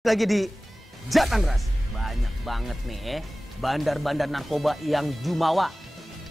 lagi di Jatanras. Banyak banget nih eh, bandar-bandar narkoba yang jumawa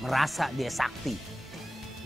merasa dia sakti.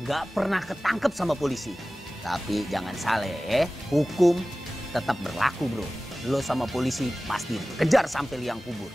Nggak pernah ketangkep sama polisi. Tapi jangan salah eh, hukum tetap berlaku bro. Lo sama polisi pasti kejar sampai liang kubur.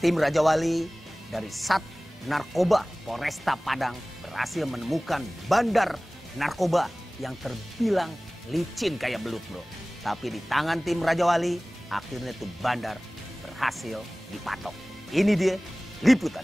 Tim Raja Wali dari Sat Narkoba Polresta Padang berhasil menemukan bandar narkoba yang terbilang licin kayak belut bro. Tapi di tangan tim Raja Wali, akhirnya tuh bandar berhasil dipatok. Ini dia liputan.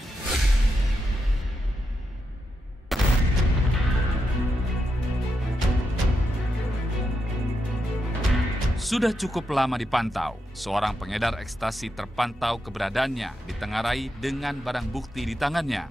Sudah cukup lama dipantau, seorang pengedar ekstasi terpantau keberadaannya ditengarai dengan barang bukti di tangannya.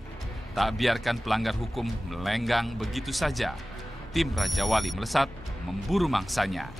Tak biarkan pelanggar hukum melenggang begitu saja. Tim Raja Wali melesat memburu mangsanya.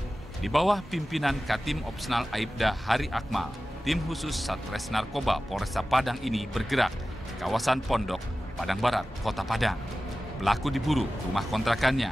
Di bawah pimpinan Katim Opsional Aibda Hari Akmal, tim khusus Satres Narkoba Polresta Padang ini bergerak ke kawasan Pondok, Padang Barat, Kota Padang. Pelaku diburu rumah kontrakannya.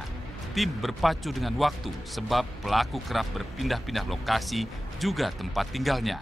Tim berpacu dengan waktu sebab pelaku kerap berpindah-pindah lokasi juga tempat tinggalnya.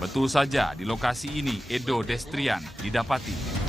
Betul saja di lokasi ini Edo Destrian didapati.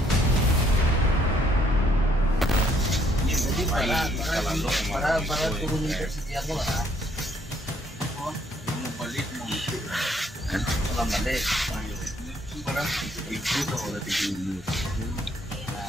Nah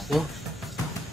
tuh,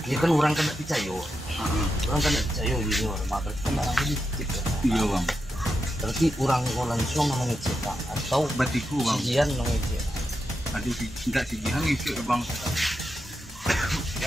dia kan orang kena picayo. Orang kena picayo orang kena gitu. Iya bang. Berarti orang langsung mengecetak atau Batiku bang. ujian mengecetak. Ada tidak si Jihan isi bang.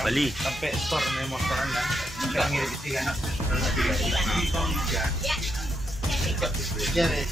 Bali. Sampai store nih motorannya. Ya, dari.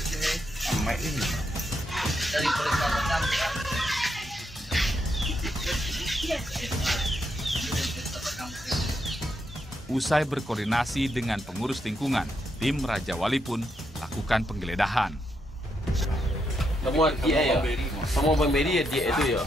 Usai berkoordinasi dengan pengurus lingkungan, tim Raja Wali pun lakukan penggeledahan. Semua dia ya. Semua pembeli ya dia itu ya.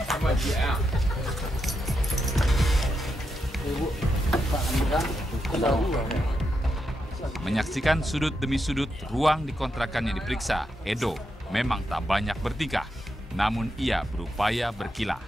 Menyaksikan sudut demi sudut ruang di kontrakan yang diperiksa, Edo memang tak banyak bertingkah, namun ia berupaya berkilah.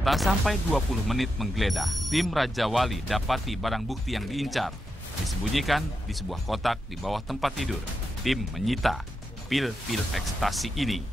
Tak sampai 20 menit menggeledah, tim Raja Wali dapati barang bukti yang diincar. Disembunyikan di sebuah kotak di bawah tempat tidur. Tim menyita pil-pil ekstasi ini.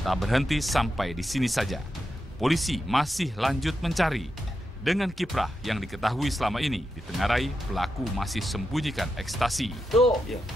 Tak berhenti sampai di sini saja. Polisi masih lanjut mencari. Dengan kiprah yang diketahui selama ini, ditengarai pelaku masih sembunyikan ekstasi. Tu.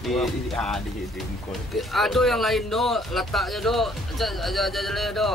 Di di ah di di Mukul. Ada yang lain do, letaknya do. Aja aja aja aja do.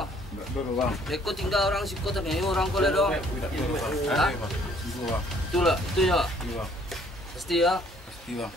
Dulu bang. Reko tinggal orang siko tapi ini orang kole do. Hah? Dua. Itulah, itu ya. Pasti ya. Pasti bang.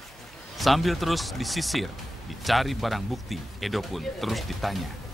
Sambil terus disisir, dicari barang bukti, Edo pun terus ditanya.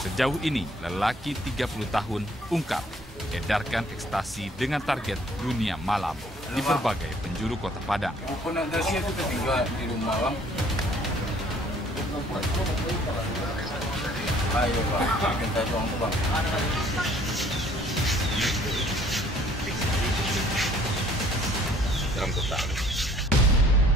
Sejauh ini, lelaki 30 tahun ungkap edarkan ekstasi dengan target dunia malam di berbagai penjuru kota Padang. Buku nak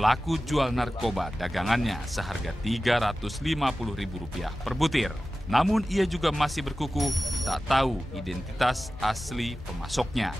Pelaku jual narkoba dagangannya seharga Rp350.000 per butir. Namun ia juga masih berkuku tak tahu identitas asli pemasoknya.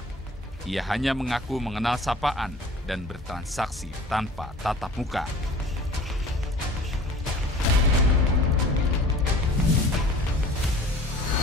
Ia hanya mengaku mengenal sapaan dan bertransaksi tanpa tatap muka.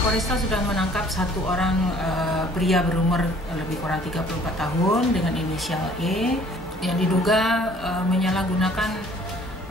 Polresta sudah menangkap satu orang eh, pria berumur lebih kurang 34 tahun dengan inisial E yang diduga eh, menyalahgunakan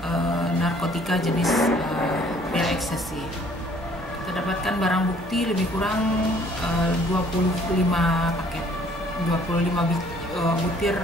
eh, narkotika jenis eh, pil ekstasi. Kita dapatkan barang bukti lebih kurang eh, 25 paket, 25 bi- eh, butir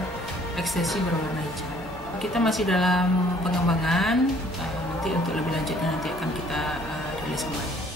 ekstasi berwarna hijau. Kita masih dalam pengembangan, eh, nanti untuk lebih lanjutnya nanti akan kita eh, rilis kembali.